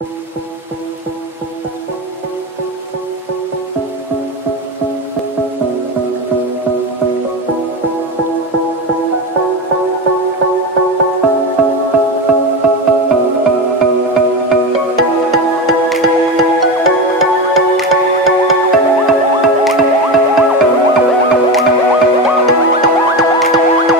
you